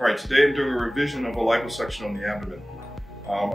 All right, today I'm doing a revision of a liposuction on the abdomen. Um,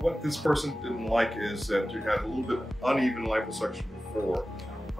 what this person didn't like is that you had a little bit uneven liposuction before,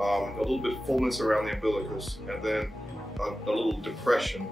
um, a little bit fullness around the umbilicus, and then a, a little depression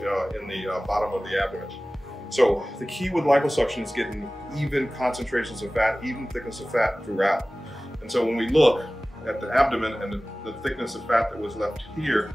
uh, in the uh, bottom of the abdomen. So the key with liposuction is getting even concentrations of fat, even thickness of fat throughout. And so when we look at the abdomen and the, the thickness of fat that was left here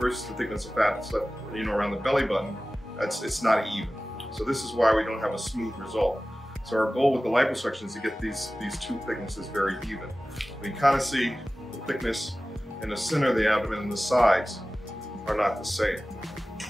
versus the thickness of fat that's left, you know, around the belly button, it's, it's not even. So this is why we don't have a smooth result. So our goal with the liposuction is to get these, these two thicknesses very even. We kind of see the thickness in the center of the abdomen and the sides are not the same.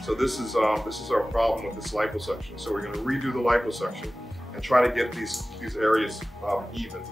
So this is, um, this is our problem with this liposuction. So we're gonna redo the liposuction and try to get these, these areas um, even.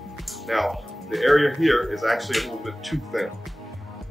Now, the area here is actually a little bit too thin.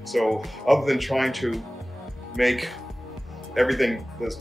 So other than trying to make everything this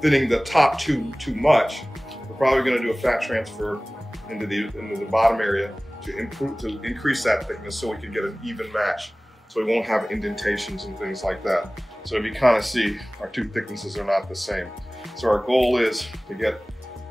thinning the top too too much, we're probably going to do a fat transfer into the into the bottom area to improve to increase that thickness so we can get an even match. So we won't have indentations and things like that. So if you kind of see, our two thicknesses are not the same. So our goal is to get,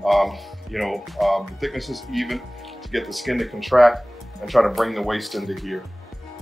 um, you know, um, the thicknesses even, to get the skin to contract and try to bring the waist into here.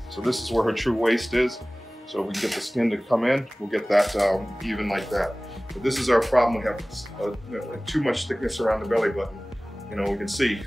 So this is where her true waist is. So we get the skin to come in, we'll get that um, even like that. But this is our problem. We have uh, too much thickness around the belly button. You know, we can see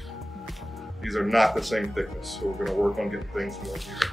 these are not the same thickness. So we're gonna work on getting things more even.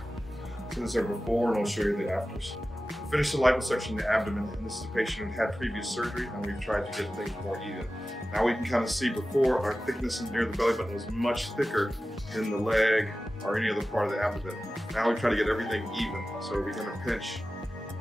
So this is our before and I'll show you the afters. We finished the liposuction in the abdomen and this is a patient who had previous surgery and we've tried to get things more even. Now we can kind of see before our thickness near the belly button was much thicker than the leg or any other part of the abdomen. Now we try to get everything even. So we're gonna pinch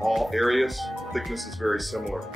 all areas. Thickness is very similar.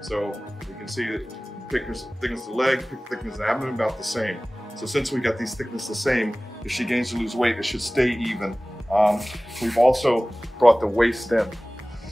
So you can see that thickness, thickness of the leg, thickness of the abdomen about the same. So since we got these thickness the same, if she gains or lose weight, it should stay even. Um, we've also brought the waist in.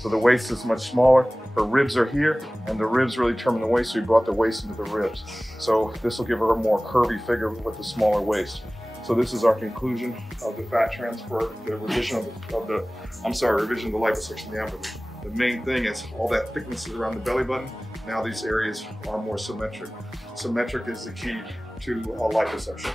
So the waist is much smaller. Her ribs are here, and the ribs really determine the waist, so we brought the waist into the ribs. So this will give her a more curvy figure with a smaller waist. So this is our conclusion of the fat transfer, the revision of the, of the I'm sorry, revision of the liposuction of the abdomen. The main thing is all that thickness is around the belly button. Now these areas are more symmetric. Symmetric is the key to a liposuction.